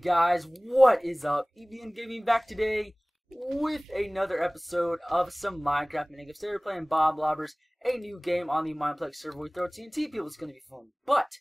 guys, what is up? EBN Gaming back today with another episode of some Minecraft minigames. Today we're playing Bomb Lobbers, a new game on the Mineplex server. We throw TNT people, it's going to be fun. But,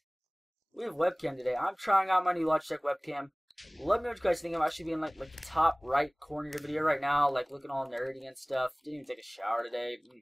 we have webcam today. I'm trying out my new Logitech webcam. Let me know what you guys think. I'm actually being like like the top right corner of the video right now, like looking all nerdy and stuff. Didn't even take a shower today. Mm.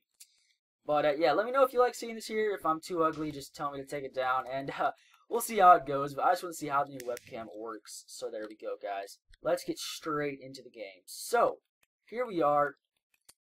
But uh, yeah, let me know if you like seeing this here. If I'm too ugly, just tell me to take it down. And uh, we'll see how it goes, but I just want to see how the new webcam works. So there we go, guys. Let's get straight into the game. So, here we are.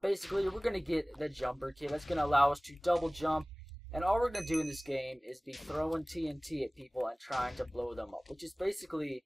Basically, we're going to get the jumper kit. That's going to allow us to double jump. And all we're going to do in this game is be throwing TNT at people and trying to blow them up. Which is basically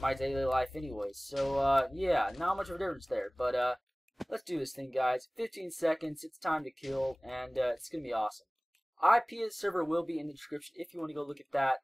my daily life anyways. So, uh, yeah, not much of a difference there. But, uh, let's do this thing, guys. 15 seconds. It's time to kill. And, uh, it's going to be awesome. IP server will be in the description if you want to go look at that.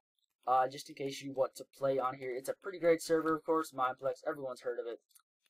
Uh, just in case you want to play on here. It's a pretty great server, of course. Mineplex, everyone's heard of it.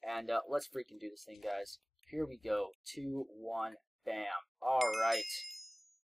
And uh, let's freaking do this thing, guys. Here we go. Two, one, bam. Alright.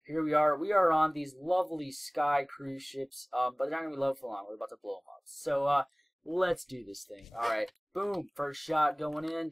Here we are. We are on these lovely sky cruise ships. Um, but they're not going to be low for long. We're about to blow them up. So, uh, let's do this thing. Alright. Boom. First shot going in.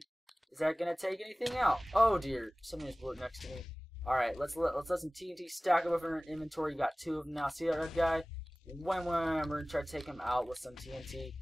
Is that going to take anything out? Oh, dear. Something just blew it next to me. Alright, let's let, let's let some TNT stack up in our inventory. You got two of them now. See that red guy? When, when, we're to try to take him out with some TNT.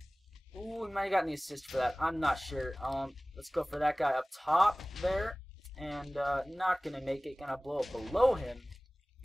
Ooh, we might have gotten the assist for that. I'm not sure. Um, Let's go for that guy up top there. And uh, not to make it. To blow up below him.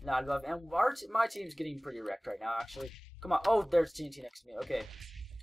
Not above. And our my team's getting pretty wrecked right now, actually. Come on. Oh, there's TNT next to me. Okay.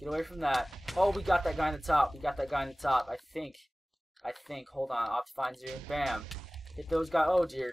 Get away from that. Oh, we got that guy in the top. We got that guy in the top. I think. I think. Hold on. Find Zoom. Bam. Hit those guys. Oh, dear.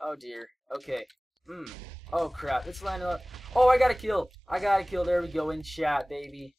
Oh, dear. Okay. Hmm. Oh, crap. It's landing up. Oh, I got a kill. I got a kill. There we go. In chat, baby.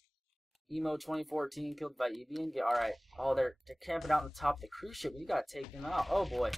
Emo 2014 killed by EBN. Alright. Oh, they're, they're camping out on the top of the cruise ship. We gotta take them out. Oh, boy.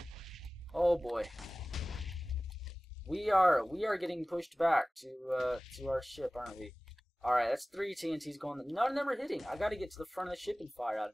Oh, boy. We are we are getting pushed back to uh, to our ship, aren't we? Alright, that's three TNTs going. None of them are hitting. I gotta get to the front of the ship and fire at them.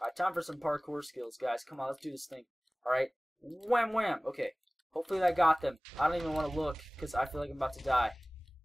Alright, time for some parkour skills, guys. Come on, let's do this thing. Alright. Wham, wham. Okay. Hopefully that got them. I don't even want to look because I feel like I'm about to die.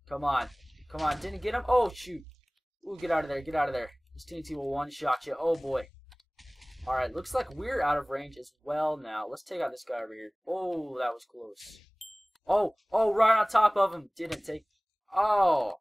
Come on. Come on. Didn't get him? Oh, shoot. Ooh, get out of there. Get out of there. This TNT will one-shot you. Oh, boy. Alright, looks like we're out of range as well now. Let's take out this guy over here. Oh, that was close. Oh, oh, right on top of him. Didn't take... Oh.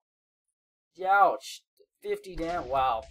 Ouch. 50 damn. Wow.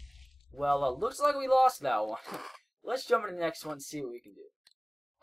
Well, uh, looks like we lost that one. Let's jump into the next one and see what we can do.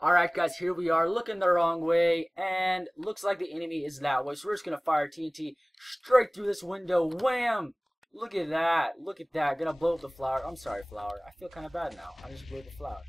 Alright guys, here we are, looking the wrong way, and looks like the enemy is that way, so we're just going to fire TNT straight through this window, wham! Look at that, look at that, gonna blow up the flower, I'm sorry flower, I feel kind of bad now, I just blew the flower.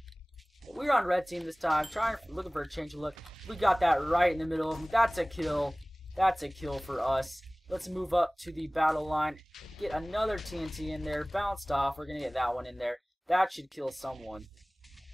But we're on red team this time, trying, looking for a change of look, we got that right in the middle of them, that's a kill, that's a kill for us. Let's move up to the battle line, get another TNT in there, bounced off, we're gonna get that one in there, that should kill someone.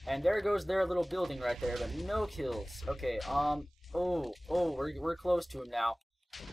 And there goes their little building right there, but no kills. Okay, um, oh, oh, we're, we're close to him now.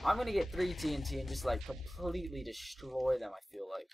I'm gonna get three TNT and just, like, completely destroy them, I feel like.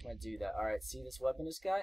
I'm gonna do that. Alright, see this weapon, this guy?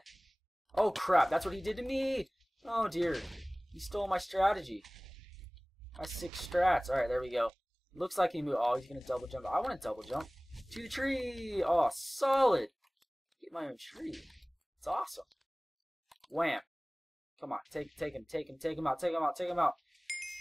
Oh, crap, that's what he did to me! Oh, dear. He stole my strategy. My six strats. Alright, there we go. Looks like he moved. Oh, he's gonna double jump. I want to double jump. To tree! Oh, solid! Get my own tree. It's awesome. Wham. Come on, take take him, take him, take him out, take him out, take him out.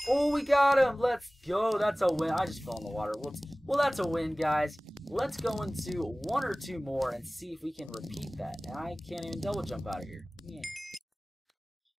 Oh, we got him. Let's go. That's a win. I just fell in the water. Whoops. Well, that's a win, guys. Let's go into one or two more and see if we can repeat that. And I can't even double jump out of here. Yeah.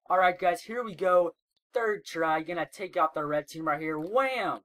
All right, guys, here we go. Third try. Gonna take out the red team right here. Wham!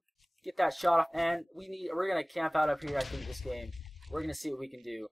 Get that shot off, and we need. We're gonna camp out up here. I think this game. We're gonna see what we can do.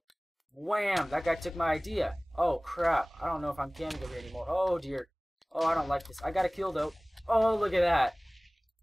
Wham! That guy took my idea. Oh crap! I don't know if I'm camping over here anymore. Oh dear. Oh, I don't like this. I got a kill, though. Oh, look at that.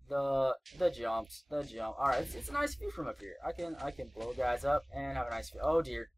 The the jumps. The jump. Alright, it's, it's a nice view from up here. I can I can blow guys up and have a nice view. Oh, dear.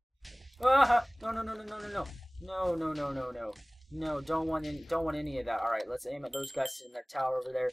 Ah, no, no, no, no, no, no, no. No, no, no, no, no. No, don't want any, don't want any of that. Alright, let's aim at those guys in their tower over there.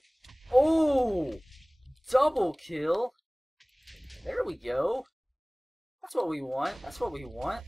Oh! Double kill! There we go. That's what we want. That's what we want.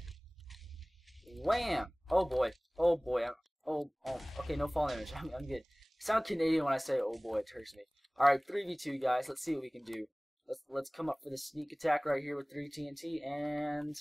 Wham! Oh boy. Oh boy. I'm, Oh, oh, okay, no fall damage. I'm, I'm good. Sound Canadian when I say, oh boy, it hurts me. Alright, 3v2, guys. Let's see what we can do. Let's let's come up for the sneak attack right here with 3 TNT, and...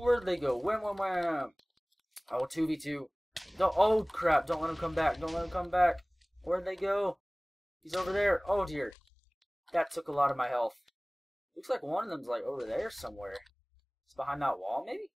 Where'd they go? Wham, wham, wham. Oh, 2v2. Don't, oh, crap. Don't let him come back. Don't let him come back. Where'd they go? He's over there. Oh, dear. That took a lot of my health. Looks like one of them's, like, over there somewhere. It's behind that wall, maybe?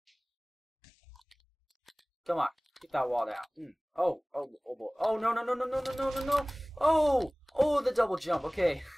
Come on. Get that wall down. Mm. Oh, oh, oh, boy. Oh, no, no, no, no, no, no, no, no, no. Oh, oh, the double jump. Okay.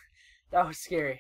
That was scary.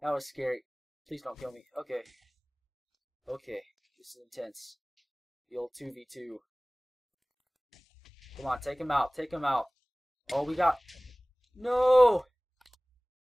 That was scary. Please don't kill me. Okay. Okay. This is intense. The old 2v2. Come on, take him out. Take him out. Oh, we got... No!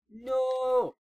No!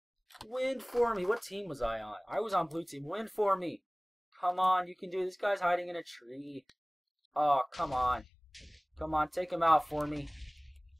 Win for me. What team was I on? I was on blue team. Win for me. Come on, you can do this. guy's hiding in a tree. Oh, come on. Come on, take him out for me.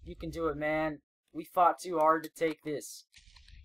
You can do it, man. We fought too hard to take this.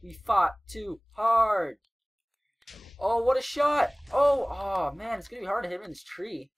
We fought too hard. Oh, what a shot. Oh, oh, man, it's going to be hard to hit him in this tree.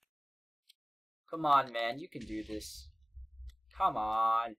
Come on, man, you can do this. Come on.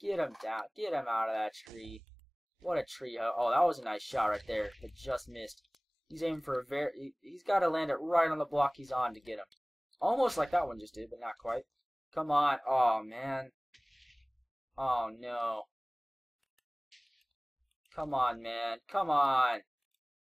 Get him down. Get him out of that tree. What a tree. Oh, oh, that was a nice shot right there. It just missed. He's aiming for a very... He's got to land it right on the block he's on to get him. Almost like that one just did, but not quite. Come on. Oh, man. Oh, no. Come on, man. Come on.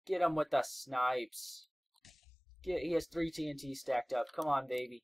Get him with the snipes. Get, he has three TNT stacked up. Come on, baby.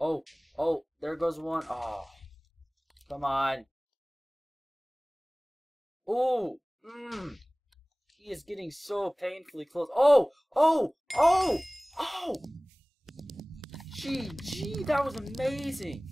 Oh, oh, there goes one. Oh, come on. Oh, mmm. He is getting so painfully close. Oh, oh, oh, oh. GG, that was amazing.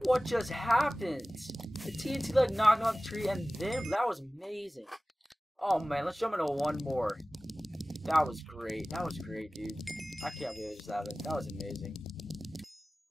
What just happened? The TNT like knocked off the tree and then that was amazing. Oh man, let's jump into one more. That was great. That was great, dude. I can't believe just happened. That was amazing.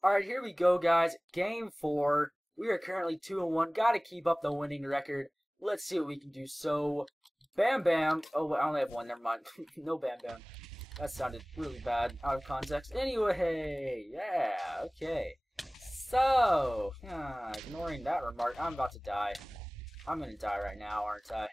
Alright, here we go, guys. Game four. We are currently 2 and 1. Gotta keep up the winning record. Let's see what we can do. So, Bam Bam. Oh, I only have one. Never mind. no Bam Bam. That sounded really bad out of context. Anyway, yeah, okay. So, uh, ignoring that remark, I'm about to die. I'm gonna die right now, aren't I?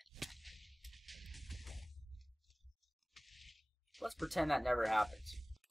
Let's pretend that never happened.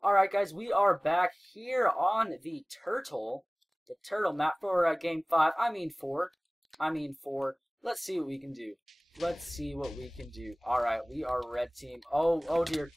Alright guys, we are back here on the Turtle. The Turtle map for uh, Game 5. I mean 4. I mean 4. Let's see what we can do. Let's see what we can do. Alright, we are red team. Oh, oh dear.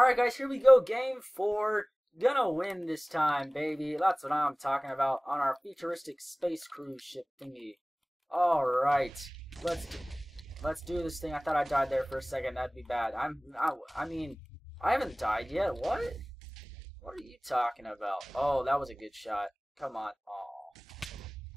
Alright guys, here we go. Game 4. Gonna win this time, baby. That's what I'm talking about on our futuristic space cruise ship thingy. Alright. Let's do, let's do this thing. I thought I died there for a second. That'd be bad. I'm I, I mean, I haven't died yet. What? What are you talking about? Oh, that was a good shot. Come on. Oh.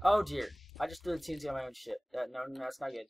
Oh dear. I just threw the TNT on my own ship. That no, no, that's not good.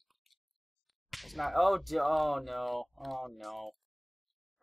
It's not. Oh, oh no. Oh no.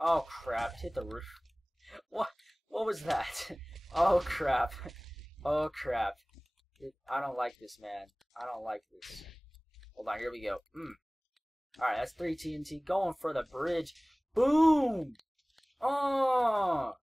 Oh crap, hit the roof. What what was that? Oh crap. Oh crap. It, I don't like this, man. I don't like this. Hold on, here we go. Mm. Alright, that's 3 TNT. Going for the bridge. Boom! Oh!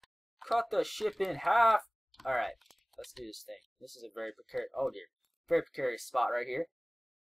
Cut the ship in half. Alright, let's do this thing. This is a very precarious... Oh, dear. Very precarious spot right here.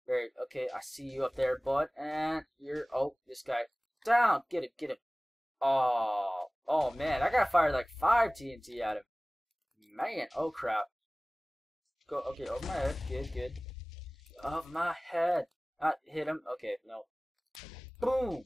Very... Okay, I see you up there, bud. And you're... Oh, this guy. Down! Get him, get him. Oh, oh man, I gotta fire like five TNT at him. Man, oh crap. Go, okay, over my head. Good, good. Of my head. I hit him. Okay, no. Boom.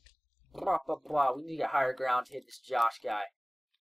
Blah, blah, blah. We need to get higher ground to hit this Josh guy.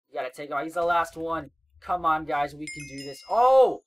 We gotta take him out. He's the last one. Come on, guys. We can do this. Oh!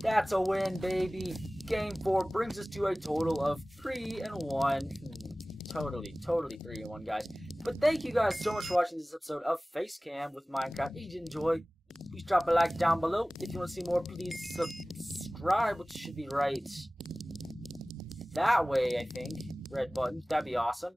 That's a win, baby. Game 4 brings us to a total of 3 and 1. Hmm, totally, totally 3 and 1, guys. But thank you guys so much for watching this episode of Facecam with Minecraft. If you did enjoy, please drop a like down below. If you want to see more, please subscribe, which should be right that way, I think. Red button. That'd be awesome.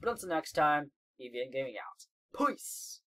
But until next time, EBN Gaming out. Peace!